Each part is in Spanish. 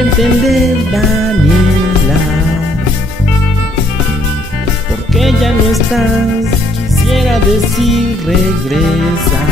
entender, Daniela. Porque ya no estás, quisiera decir regresa.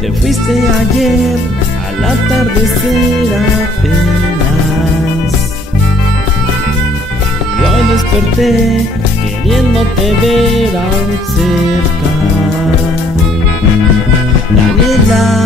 Te fuiste ayer al atardecer apenas. Y hoy desperté queriéndote ver aún cerca. Daniela,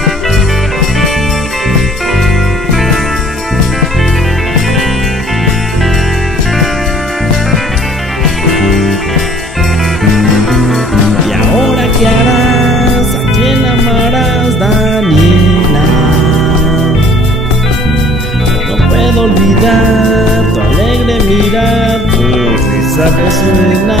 olvidar tu alegre mirar, tu risa resuena.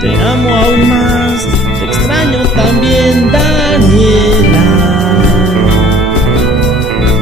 Te amo aún más, te extraño también, Daniela.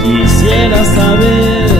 Quisiera saber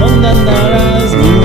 dónde andarás, mi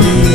Daniela,